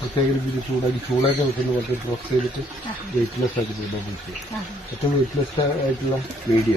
പ്രത്യേക രീതിയിൽ ചൂടാക്കി ചൂടാക്കി വെക്കുന്ന പോലത്തെ ഡ്രസ് ചെയ്തിട്ട് വെയിറ്റ്ലെസ് ആക്കി ബബിൾസ് ഏറ്റവും വെയിറ്റ്ലെസ് ആയിട്ടുള്ള മീഡിയ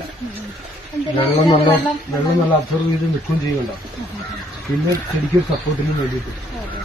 വെള്ളം നല്ല വെള്ളം നല്ല അബ്സർവ് ചെയ്ത് നിൽക്കുകയും ചെയ്യണ്ട പിന്നെ ചെടിക്ക് സപ്പോർട്ടിന് വേണ്ടിയിട്ട്.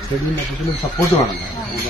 ചെടി മൊത്തത്തിൽ സപ്പോർട്ട് വേണം.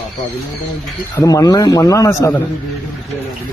അപ്പൊ അതിനോട് വേണ്ടിയിട്ട് അത് മണ്ണ് മണ്ണാണ് സാധനം. ഒരു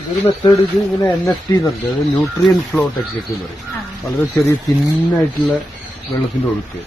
ഇതൊരു മെത്തേഡ് ഇത് ഇങ്ങനെ എൻ എഫ് ടി എന്നുണ്ട് അത് ന്യൂട്രിയൻ ഫ്ലോ ടെക്നിക്ക് എന്ന് പറയും. വളരെ ചെറിയ തിന്നായിട്ടുള്ള വെള്ളത്തിന്റെ ഒഴുക്ക്.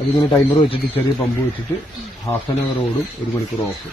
അതിങ്ങനെ ടൈമർ വെച്ചിട്ട് ചെറിയ പമ്പ് വെച്ചിട്ട് ഹാഫ് ആൻ അവർ ഓടും ഒരു മണിക്കൂർ ഓഫ്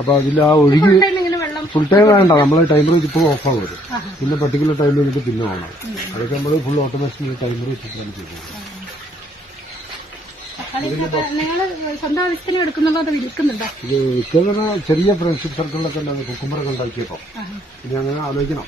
അപ്പൊ അതിൽ ആ ഒഴുകി ഫുൾ ടൈം വേണ്ട. നമ്മൾ ടൈമർ വെച്ചിപ്പോൾ ഓഫ് ആവും പിന്നെ പർട്ടിക്കുലർ ടൈമിൽ നിന്നിട്ട് പിന്നെ ഓണാവും. അതൊക്കെ നമ്മൾ ഫുൾ ഓട്ടോമേഷൻ ടൈമർ വെച്ചിട്ടാണ് ചെയ്യുന്നത് ഇത് വിൽക്കുന്ന ചെറിയ ഫ്രണ്ട്ഷിപ്പ് സർക്കിളിലൊക്കെ ഉണ്ടാകും കുക്കുമ്പറൊക്കെ ഉണ്ടാക്കിയപ്പോ. ഇനി അങ്ങനെ ആലോചിക്കണം.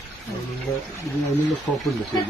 അതിനുള്ള സ്കോപ്പ് ഉണ്ട്. ശരി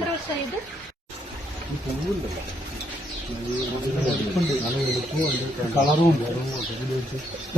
പൂവുണ്ടല്ലോ.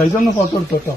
ഇതൊന്ന് ഫോട്ടോ എടുത്തോട്ടോ.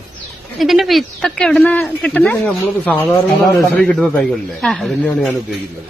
ഇതിന്റെ വിത്തൊക്കെ എവിടുന്ന് കിട്ടുന്നത് നമ്മളിപ്പോ സാധാരണ നഴ്സറി കിട്ടുന്ന തൈകളില്ലേ? അത് തന്നെയാണ് ഞാൻ ഉപയോഗിക്കുന്നത്.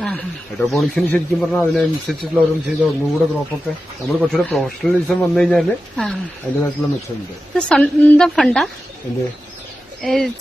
ഹൈഡ്രോപോണിക്സിന് ശരിക്കും പറഞ്ഞാൽ അതിനനുസരിച്ചിട്ടുള്ള ഓരോ ചെയ്ത ഒന്നുകൂടെ ക്രോപ്പൊക്കെ നമ്മൾ കുറച്ചുകൂടെ പ്രൊഫഷണലിസം വന്നു കഴിഞ്ഞാൽ അതിന്റേതായിട്ടുള്ള അതിന്റെതായിട്ടുള്ള മെച്ചമുണ്ട്. ഇത് സ്വന്തം ഫണ്ടാ? എന്ത്?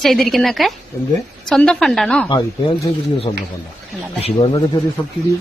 ചെയ്തിരിക്കുന്നൊക്കെ എന്ത്? സ്വന്തം ഫണ്ടാണോ? ആ ഇപ്പൊ ഞാൻ ചെയ്തിരിക്കുന്നത് സ്വന്തം ഫണ്ടാ. കൃഷിഭവനൊക്കെ ചെറിയ സബ്സിഡിയും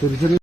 ചെറിയ ചെറിയ